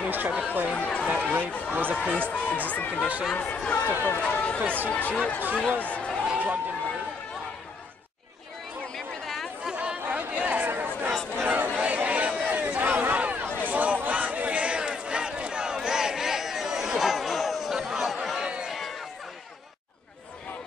Hayes tried to claim that rape was a pre-existing condition because she, she, she was drugged and raped. Remember that? Oh, good.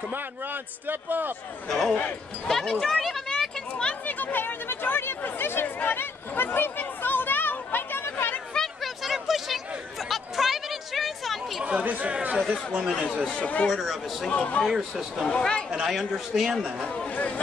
Come on, Ron, step up. The whole, The majority of Americans want single payer. The majority of physicians want it, but we've been sold out by Democratic front groups that are pushing for, uh, private insurance on people. So this, so this woman is a supporter of a single payer system, Right. and I understand that.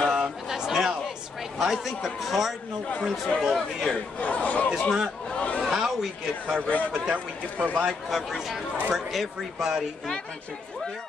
Um, that's not now, the case, right? I think the cardinal principle here is not how we get coverage, but that we can provide coverage for everybody in the country. There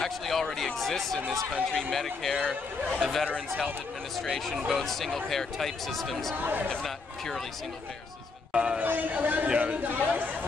actually already exists in this country. Medicare, the Veterans Health Administration, both single payer type systems, if not purely single payer systems. you know,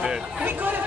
the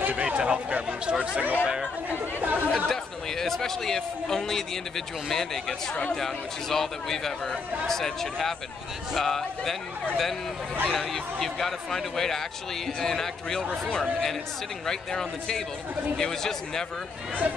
debate to healthcare moves towards single payer. Especially if only the individual mandate gets struck down, which is all that we've ever said should happen. Uh, then, then you know, you've, you've got to find a way to actually enact real reform, and it's sitting right there on the table. It was just never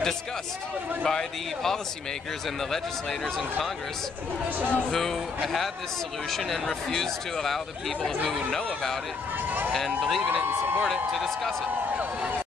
discussed by the policymakers and the legislators in Congress who had this solution and refused to allow the people who know about it and believe in it and support it to discuss it.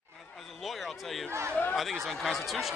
Lawyer, I'll tell you, I think it's unconstitutional.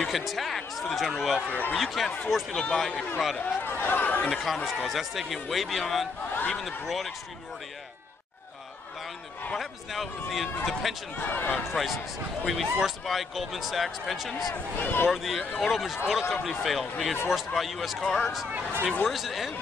You can tax for the general welfare, but you can't force people to buy a product in the Commerce Clause. That's taking it way beyond even the broad extreme we're already at. Uh, allowing the, what happens now with the, with the pension uh, crisis? We we forced to buy Goldman Sachs pensions, or the auto auto company fails. We get forced to buy U.S. cars. I mean, where does it end?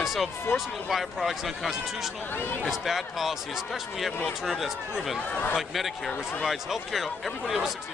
And so forcing people to buy a product is unconstitutional. It's bad policy, especially when you have an alternative that's proven, like Medicare, which provides health care to everybody over 65,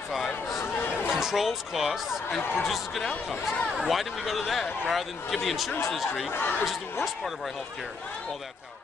controls costs, and produces good outcomes. Why did we go to that rather than give the insurance industry, which is the worst part of our health care, all that power?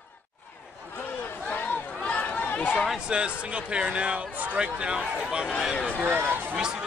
The sign says single payer now, strike down Obama mandate.